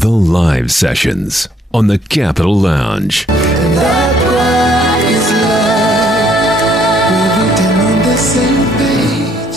The live sessions on the Capital Lounge. That word is love. We're on the same page.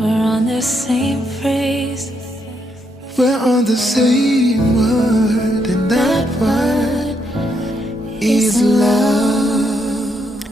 We're on the same phrase. We're on the same word, and that word is love.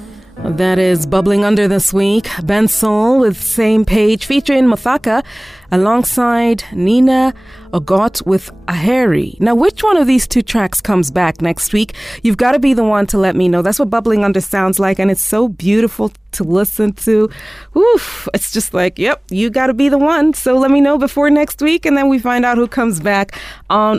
That is bubbling under this week. Ben Soul with Same Page featuring Muthaka alongside Nina Ogot with Aheri. Now, which one of these two tracks comes back next week? You've got to be the one to let me know. That's what bubbling under sounds like, and it's so beautiful to listen to. Oof, it's just like, yep, you got to be the one. So let me know before next week, and then we find out who comes back on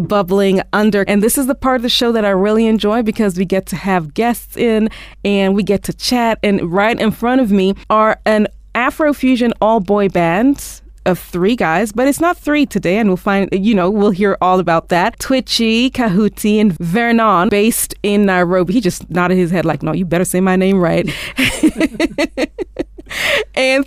bubbling under. And this is the part of the show that I really enjoy because we get to have guests in and we get to chat. And right in front of me are an Afrofusion all boy band of three guys, but it's not three today, and we'll find, you know, we'll hear all about that. Twitchy, Kahuti, and Vernon, based in Nairobi. He just nodded his head like, no, you better say my name right. and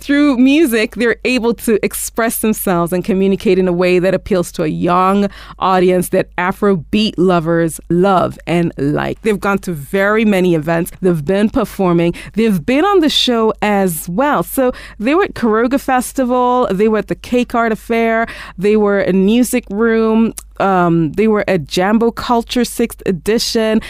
through music, they're able to express themselves and communicate in a way that appeals to a young audience that Afrobeat lovers love and like. They've gone to very many events, they've been performing, they've been on the show as well. So they were at Koroga Festival, they were at the Cake Art Affair, they were in Music Room. Um, they were at Jambo Culture 6th edition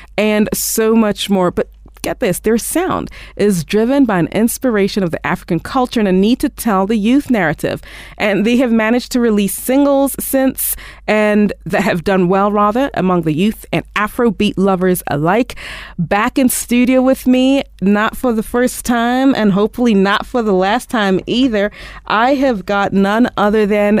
and so much more. But get this, their sound is driven by an inspiration of the African culture and a need to tell the youth narrative. And they have managed to release singles since and that have done well, rather, among the youth and Afrobeat lovers alike. Back in studio with me, not for the first time and hopefully not for the last time either, I have got none other than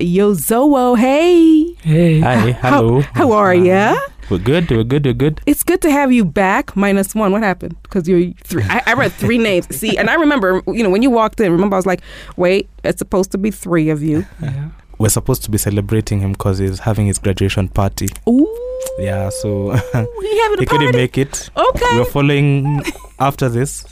Yozowo. Hey. Hey. Hi, hello. how are ya? We're good, we're good, we're good. It's good to have you back. Minus one. What happened? Because you're three. I, I read three names. See, and I remember, you know, when you walked in, remember I was like, wait, it's supposed to be three of you. Yeah. We're supposed to be celebrating him because he's having his graduation party. Ooh. Yeah, so we having a he couldn't make it. okay. We're following after this.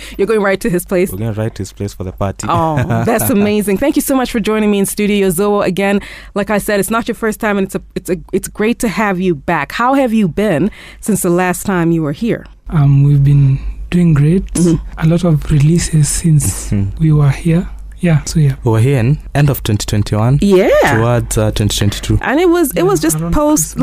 You're going right to his place. We're going right to his place for the party. Oh, that's amazing! Thank you so much for joining me in studio, Zoa. Again, like I said, it's not your first time, and it's a, it's a, it's great to have you back. How have you been since the last time you were here? Um, we've been doing great. Mhm. A lot of releases since Mhm. we were here. Yeah. So yeah. We were here in end of 2021 Yeah. towards uh, 2022. And it was it was just post Christmas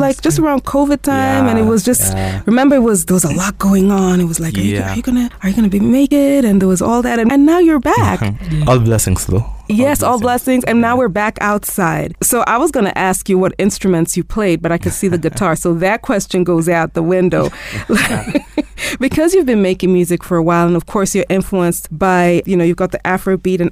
like just around COVID time, and it was just yeah. remember it was there was a lot going on. It was like, are, you, are you gonna are you gonna be make it? And there was all that, and, and now you're back. yeah. All blessings though. Yes, all blessings. blessings. And now we're back outside. So I was going to ask you what instruments you played, but I could see the guitar. So that question goes out the window. because you've been making music for a while, and of course you're influenced by, you know, you've got the Afrobeat and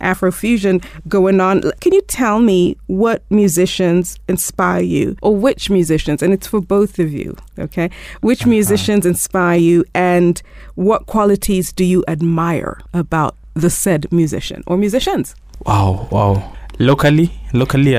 Afrofusion going on. Can you tell me what musicians inspire you, or which musicians? And it's for both of you, okay? Which uh-huh. musicians inspire you, and what qualities do you admire about the said musician or musicians? Wow, wow. Locally, locally,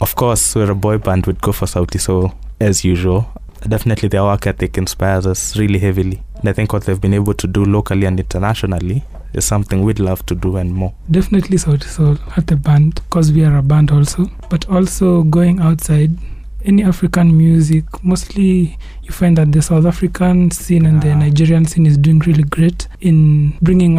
of course, we're a boy band with Go for Sauti, so as usual, definitely their work ethic inspires us really heavily. And I think what they've been able to do locally and internationally is something we'd love to do and more. Definitely so. So at the band, because we are a band also, but also going outside. Any African music, mostly you find that the South African scene and the Ah. Nigerian scene is doing really great in bringing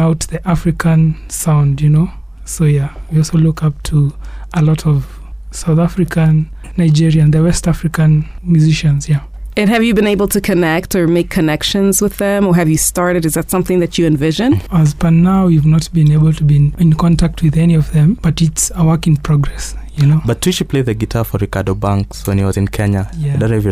out the African sound, you know. So yeah, we also look up to a lot of South African, Nigerian, the West African musicians. Yeah. And have you been able to connect or make connections with them, or have you started? Is that something that you envision? As per now, we've not been able to be in, in contact with any of them, but it's a work in progress. You know. But Twishi played the guitar for Ricardo Banks when he was in Kenya. Yeah. I don't know if you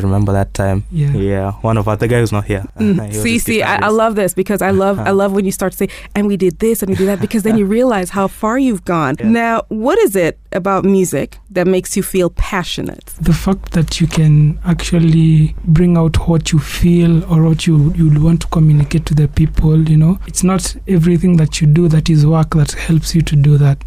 remember that time. Yeah. Yeah, one of our the guy who's not here. Mm. He see, see, I, I love this because I love, I Uh-huh. love when you start to say, and we did this and we did that, because then you realize how far you've gone. Yeah. Now, what is it about music that makes you feel passionate? the fact that you can actually bring out what you feel or what you you want to communicate to the people you know it's not everything that you do that is work that helps you to do that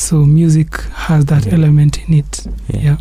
so music has that Yeah. element in it Yeah. yeah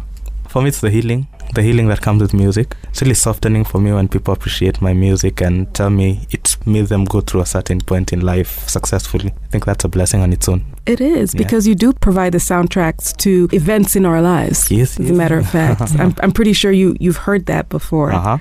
For me, it's the healing. the healing that comes with music. It's really softening for me when people appreciate my music and tell me it made them go through a certain point in life successfully. I think that's a blessing on its own. It is Yeah. because you do provide the soundtracks to events in our lives. Yes, As yes. a matter of fact, I'm, I'm pretty sure you you've heard that before. Uh huh.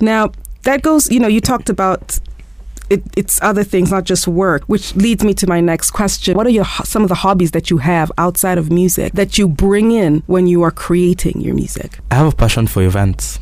Now that goes. You know, you talked about. It, it's other things, not just work, which leads me to my next question. What are your some of the hobbies that you have outside of music that you bring in when you are creating your music? I have a passion for events,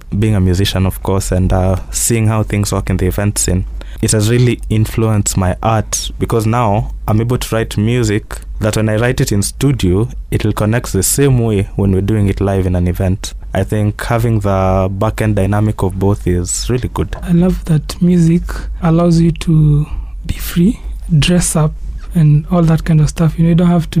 being a musician, of course, and uh, seeing how things work in the event scene. It has really influenced my art because now I'm able to write music that when I write it in studio, it will connect the same way when we're doing it live in an event. I think having the back end dynamic of both is really good. I love that music allows you to be free, dress up, and all that kind of stuff. You know, you don't have to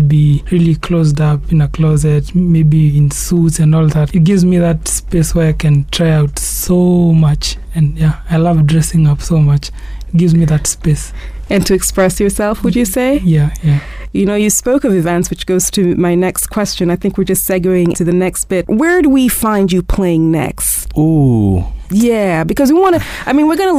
be really closed up in a closet, maybe in suits and all that. It gives me that space where I can try out so much. And yeah, I love dressing up so much. It gives me that space. And to express yourself, would you say? Yeah, yeah. You know, you spoke of events, which goes to my next question. I think we're just segueing to the next bit. Where do we find you playing next? Ooh, Yeah, because we want to, I mean, we're going to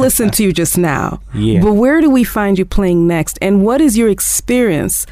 listen to you just now. yeah. But where do we find you playing next? And what is your experience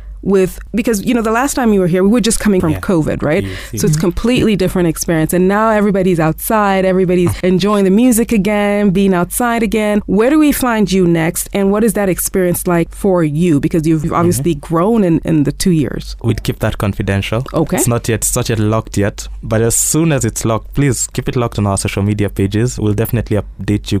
with, because, you know, the last time you were here, we were just coming from Yeah. COVID, right? Yes, So it's completely different experience. And now everybody's outside, everybody's enjoying the music again, being outside again. Where do we find you next? And what is that experience like for you? Because you've Mm-hmm. obviously grown in, in the two years. We'd keep that confidential. Okay. It's not yet it's not yet locked yet. But as soon as it's locked, please keep it locked on our social media pages. We'll definitely update you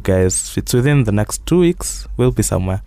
guys. It's within the next two weeks. We'll be somewhere.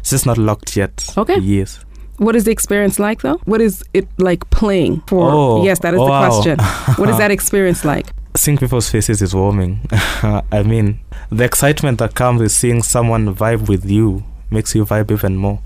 It's just not locked yet. Okay. Yes. What is the experience like though? What is it like playing for? Oh, yes, that is oh, the wow. question. what is that experience like? Seeing people's faces is warming. I mean, the excitement that comes with seeing someone vibe with you makes you vibe even more.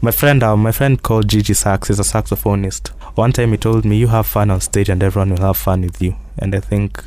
My friend, uh, my friend called Gigi Sax is a saxophonist. One time he told me, "You have fun on stage, and everyone will have fun with you." And I think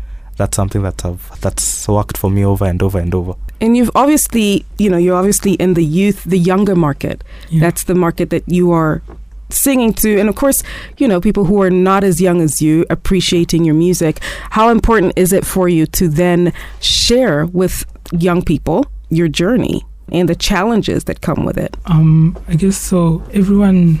that's something that I've, that's worked for me over and over and over. And you've obviously, you know, you're obviously in the youth, the younger market. Yeah. That's the market that you are singing to. And of course, you know, people who are not as young as you appreciating your music. How important is it for you to then share with young people your journey and the challenges that come with it? Um, I guess so. Everyone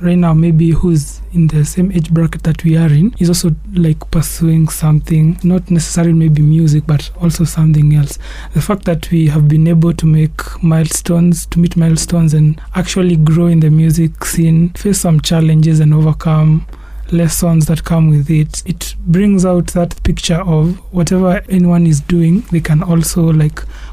right now, maybe who's in the same age bracket that we are in, is also like pursuing something, not necessarily maybe music, but also something else. The fact that we have been able to make milestones, to meet milestones, and actually grow in the music scene, face some challenges, and overcome lessons that come with it it brings out that picture of whatever anyone is doing they can also like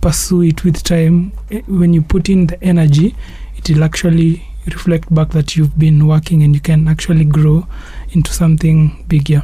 pursue it with time Eh, when you put in the energy it will actually reflect back that you've been working and you can actually grow into something bigger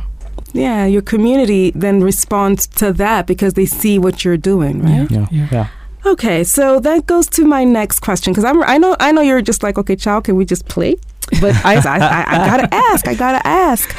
Yeah, your community then responds to that because they see what you're doing, right? Yeah. yeah. Okay, so that goes to my next question because I'm I know I know you're just like okay, child, can we just play? But I, I, I, I gotta ask, I gotta ask.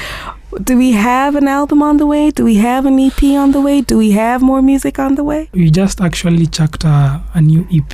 Do we have an album on the way? Do we have an EP on the way? Do we have more music on the way? we just actually chucked a, a new ep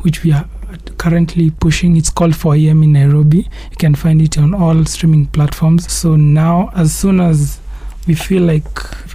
which we are currently pushing it's called 4am in nairobi you can find it on all streaming platforms so now as soon as we feel like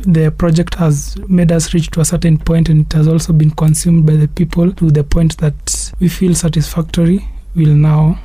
the project has made us reach to a certain point and it has also been consumed by the people to the point that we feel satisfactory we'll now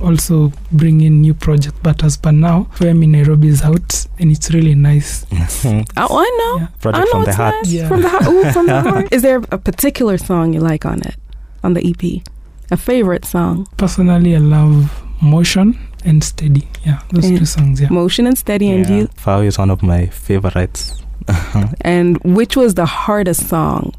also bring in new projects but as per now 4am in nairobi is out and it's really nice Oh, I know. Yeah. I Project know from the heart. nice. Yeah. From the heart. Ooh, from the heart. Is there a particular song you like on it, on the EP? A favorite song? personally i love motion and steady yeah those Yeah. two songs yeah Motion and Steady, and yeah. you. Fao is one of my favorites. And which was the hardest song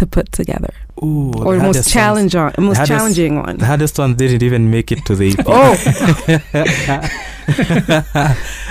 to put together, Ooh, or the most challenge on, most hardest- challenging one? The hardest one didn't even make it to the EP. Oh,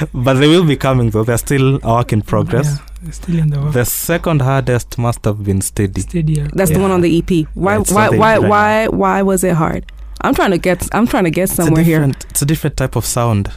but they will be coming though. They're still a work in progress. Yeah, they're still in the work. The second hardest must have been steady. steady yeah. that's the one on the EP. Why? Yeah, why? the Why? EP right Why? Why was it hard? I'm trying to get. I'm trying to get It's somewhere here. different, it's a different type of sound.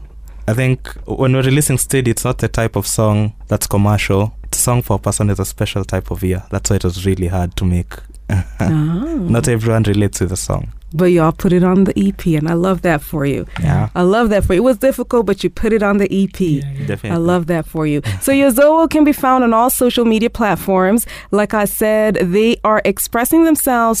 I think when we're releasing steady, it's not the type of song that's commercial. Song for a person is a special type of ear. That's why it was really hard to make. Ah. Not everyone relates to the song. But y'all put it on the EP, and I love that for you. Yeah, I love that for you. It was difficult, but you put it on the EP. Yeah, yeah. definitely. I love that for you. So Yozowo can be found on all social media platforms. Like I said, they are expressing themselves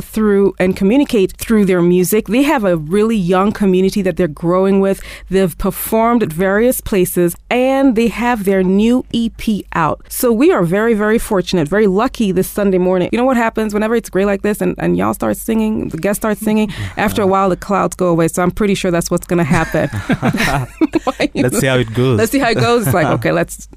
through and communicate through their music. They have a really young community that they're growing with. They've performed at various places and they have their new EP out. So we are very, very fortunate, very lucky this Sunday morning. You know what happens whenever it's great like this and, and y'all start singing, the guests start singing, after a while the clouds go away. So I'm pretty sure that's what's going to happen. Let's see how it goes. Let's see how it goes. It's like, okay, let's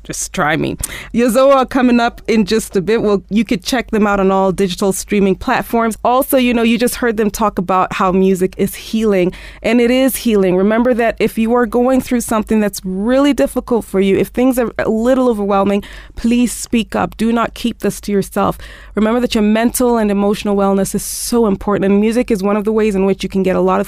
just try me. Yozowo are coming up in just a bit. Well, you could check them out on all digital streaming platforms. Also, you know, you just heard them talk about how music is healing, and it is healing. Remember that if you are going through something that's really difficult for you, if things are a little overwhelming, please speak up. Do not keep this to yourself. Remember that your mental and emotional wellness is so important, and music is one of the ways in which you can get a lot of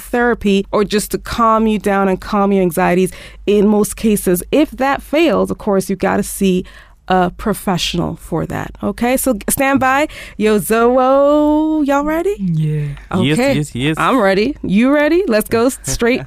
therapy or just to calm you down and calm your anxieties in most cases. If that fails, of course, you've got to see a professional for that. Okay, so stand by. Yo, Zoe, y'all ready? Yeah. Yes, Okay. yes, yes. I'm ready. You ready? Let's go straight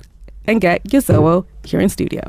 and get Yozowo here in studio.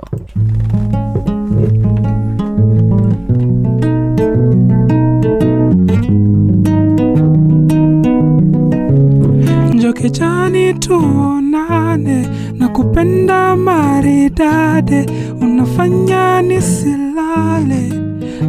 Kupenda maridade, unafanya nisilale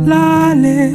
lale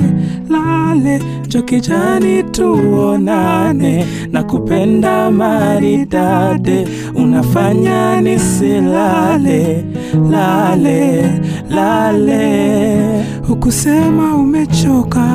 lale. jokijani tuonane na kupenda maridade, unafanya nisilale lale lale. Hukusema umechoka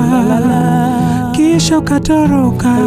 kisha ukatoroka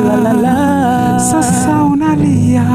sasa unalia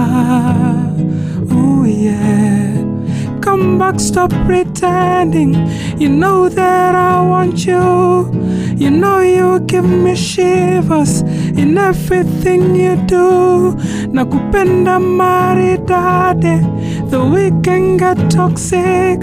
stop pretending. You know that i want you. You know you give me shivers in everything you do. Nakupenda maridade the weekend got toxic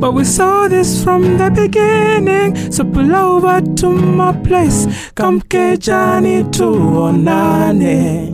but we saw this from the beginning. So pull over to my place. Come kejani tuonane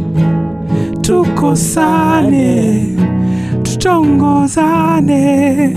tukosane tutongozane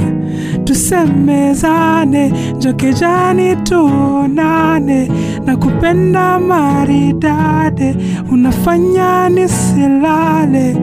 tusemezane njokejani tuonane na kupenda maridade unafanya nisilale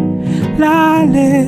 lale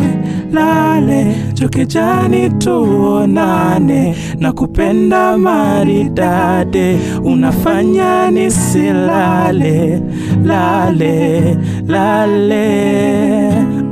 lale. Jokejani tuonane na kupenda maridade unafanya nisilale lale lale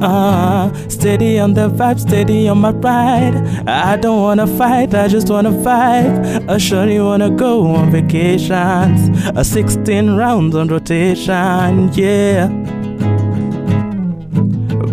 uh, steady on the vibe steady on my ride. I don't wanna fight i just wanna vibe. I surely wanna go on vacations. A 16 rounds on rotation yeah.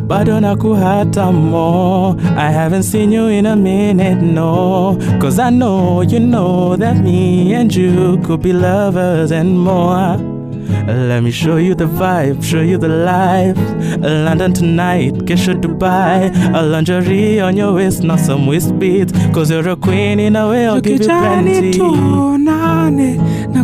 Bado nakuhata more I haven't seen you in a minute, no. Cause I know you know that me and you could be lovers and more Let me show you the vibe, show you the life. London tonight, Kesha Dubai. A lingerie on your waist, not some waist beats Cause you're a queen in a way, I'll give you plenty. tuonane na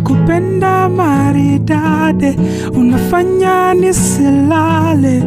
kupenda maridade. Unafanya nisilale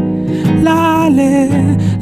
lale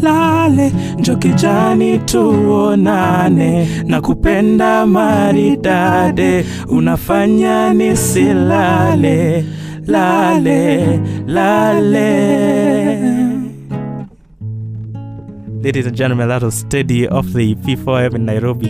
lale. Njokejani tuonane nakupenda maridade. Unafanya nisilale lale lale Ladies and gentlemen, that was Steady off the P4M in Nairobi.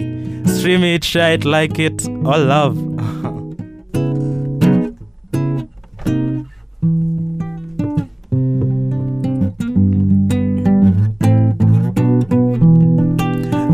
Stream it, share it, like it, all love.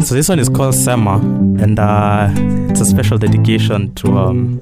So this one is called Summer, and uh, it's a special dedication to um,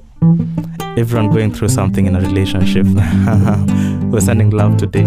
everyone going through something in a relationship. We're sending love today.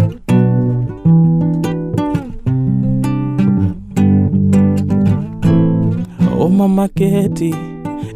Oh mama Keti,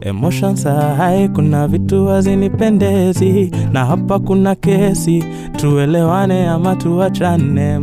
emotions are kuna vitu hazinipendezi na hapa kuna kesi tuelewane ama tuachane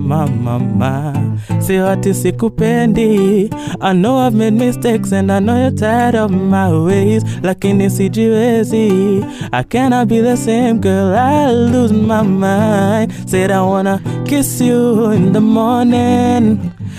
mamama sio ati sikupendi i know i've made mistakes and i know you're tired of my ways Like lakini sijiwezi i cannot be the same girl i lose my mind said i wanna kiss you in the morning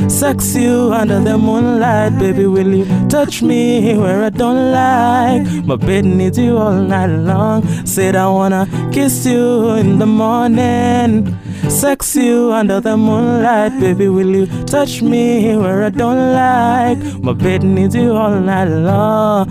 Sex you under the moonlight, baby. Will you touch me where I don't like? My bed needs you all night long. Said I wanna kiss you in the morning. Sex you under the moonlight, baby. Will you touch me where I don't like? My bed needs you all night long.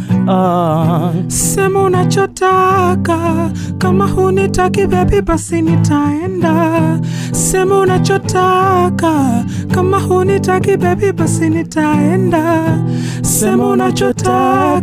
Sema unachotaka, kama hunitaki baby, basi nitaenda. Sema unachotaka, kama hunitaki baby, basi nitaenda. Sema unachotaka,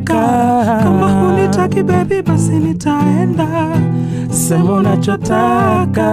kama hunitaki baby, basi nitaenda. Sema unachotaka.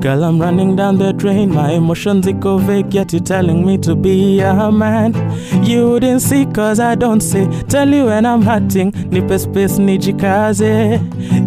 Girl, I'm running down the drain. My emotions echo vague, yet you're telling me to be a man. You didn't see, cause I don't say. Tell you when I'm hurting, nipe space, nijikaze.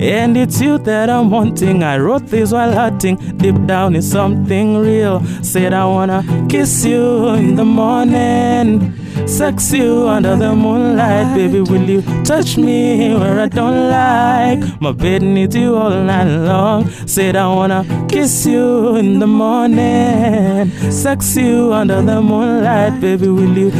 And it's you that I'm wanting. I wrote this while hurting. Deep down is something real. Said I wanna kiss you in the morning. Sex you under the moonlight, baby. Will you touch me where I don't like? My bed needs you all night long. Said I wanna kiss you in the morning. Sex you under the moonlight, baby. Will you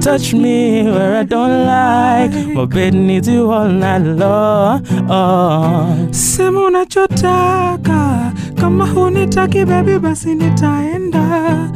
touch me where I don't like? My bed needs you all night long. Oh. Sema unachotaka, kama hunitaki baby, basi nitaenda.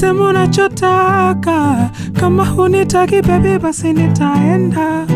Sema unachotaka, kama hunitaki baby, basi nitaenda.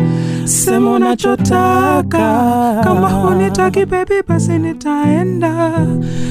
Sema unachotaka, kama hunitaki baby, basi nitaenda.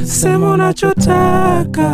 Sema unachotaka.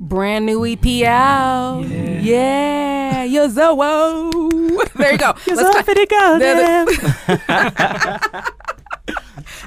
Brand new EP out. Yeah, Yo Zoe. There you go. Let's clap. There the-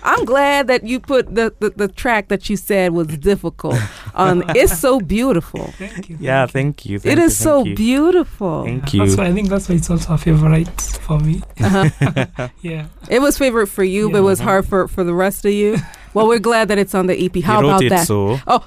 I'm glad that you put the, the, the track that you said was difficult. Um, it's so beautiful. Thank you. Yeah, thank you. It thank you, is so you. beautiful. Thank you. That's why I think that's why it's also a favorite for me. Uh-huh. Yeah. It was favorite for you, but it was hard for, for the rest of you. Well, we're glad that it's on the EP. How you wrote about it, that? so Oh,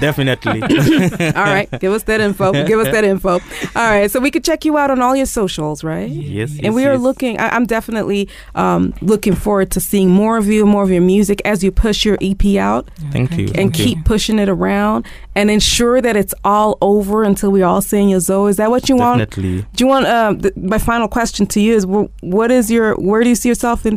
definitely. all right. Give us that info. Give us that info. All right. So we could check you out on all your socials, right? yes, yes. and we are yes. looking I, i'm definitely um, looking forward to seeing more of you more of your music as you push your ep out Thank you. and Thank you. keep pushing it around and ensure that it's all over until we all sing your zoe is that what you want Definitely. do you want um, th- my final question to you is what is your where do you see yourself in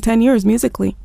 10 years musically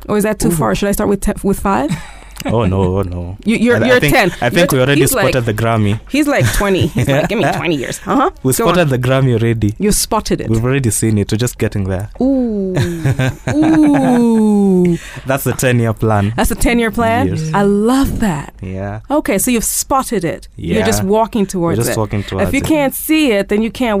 or is that too Ooh. far should i start with te- with five Oh no, oh no. you, you're, I, you're I think, 10 I think You're we already spotted like, the Grammy. he's like 20 he's like give me 20 years uh-huh We Go on. spotted the Grammy already. you spotted it We've already seen it. We're just getting there. ooh ooh That's the 10 year plan. That's a 10 year plan? Yes. I love that. Yeah. Okay, so you've spotted it. Yeah. You're just Yeah. walking We're towards just it. walking towards if you it. can't see it, then you can't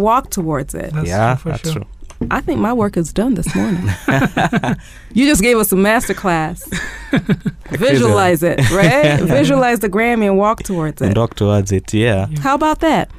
walk towards it. That's yeah, true for that's sure. true. I think my work is done this morning. you just gave us a master class. Visualize it, right? Visualize the Grammy and walk towards And it. walk towards it. Yeah. How about that?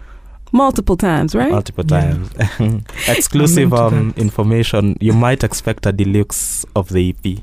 Multiple times, right? Multiple Yeah. times. Exclusive um, information. You might expect a deluxe of the EP.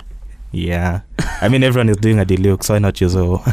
Yeah. I mean, everyone is doing a deluxe. Why not use all?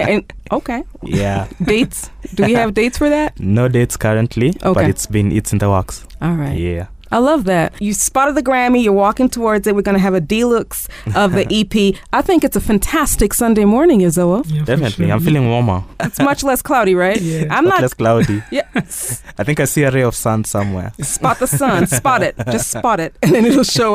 And okay, Yeah. dates. Do we have dates for that? No dates currently, but it's been it's in the works. All right. Yeah. I love that. You spotted the Grammy, you're walking towards it. We're going to have a deluxe of the EP. I think it's a fantastic Sunday morning, Yozowo. Yeah, Definitely. sure. I'm feeling warmer. It's much less cloudy, right? Yeah. I'm not. less cloudy. Yeah. I think I see a ray of sun somewhere. Spot the sun. Spot it. Just spot it. And then it'll show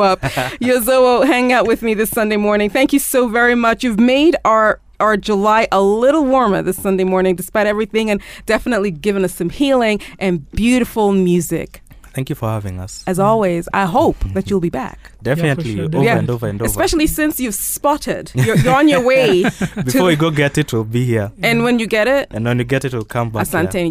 up. Yozowo, hang out with me this Sunday morning. Thank you so very much. You've made our our July a little warmer this Sunday morning, despite everything, and definitely given us some healing and beautiful music. Thank you for having us. As always, I hope that you'll be back. Definitely sure, over Yeah. and over and over. Especially since you've spotted. You're, you're on your way. Before we go get it, we'll be here. and when you get it, And when you get it, we'll come back. here. asanteni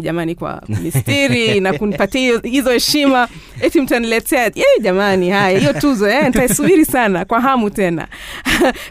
jamani kwa mistiri na kunipatia hiyo- hizo heshima eti mtaniletea ye jamani haya hiyo tuzo eh, nitaisubiri sana kwa hamu tena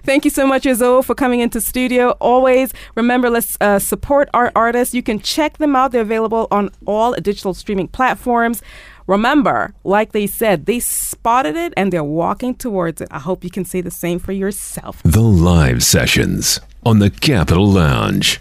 thank you so much Rizzo for coming into studio always remember let's uh, support our artists you can check them out they're available on all digital streaming platforms Remember, like they said, they spotted it and they're walking towards it. I hope you can say the same for yourself. The live sessions on the Capital Lounge.